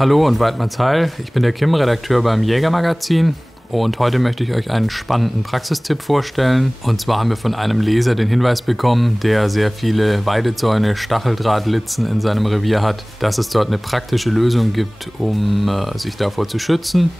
Hallo und Weidmanns Heil. Ich bin der Kim, Redakteur beim Jägermagazin und heute möchte ich euch einen spannenden Praxistipp vorstellen. Und zwar haben wir von einem Leser den Hinweis bekommen, der sehr viele Weidezäune, Stacheldrahtlitzen in seinem Revier hat, dass es dort eine praktische Lösung gibt, um äh, sich davor zu schützen.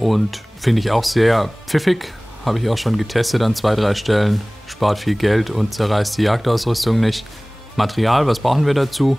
Und finde ich auch sehr pfiffig. Habe ich auch schon getestet an zwei, drei Stellen. Spart viel Geld und zerreißt die Jagdausrüstung nicht. Material, was brauchen wir dazu?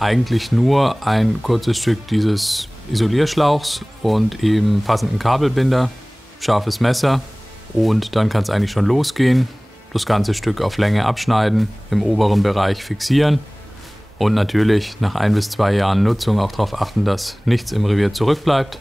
Eigentlich nur ein kurzes Stück dieses Isolierschlauchs und eben passenden Kabelbinder, scharfes Messer und dann kann es eigentlich schon losgehen. Das ganze Stück auf Länge abschneiden, im oberen Bereich fixieren und natürlich nach ein bis zwei Jahren Nutzung auch darauf achten, dass nichts im Revier zurückbleibt.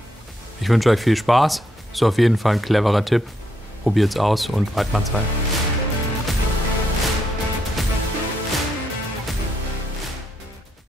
Ich wünsche euch viel Spaß, ist auf jeden Fall ein cleverer Tipp. Probiert's aus und Weidmannsheim.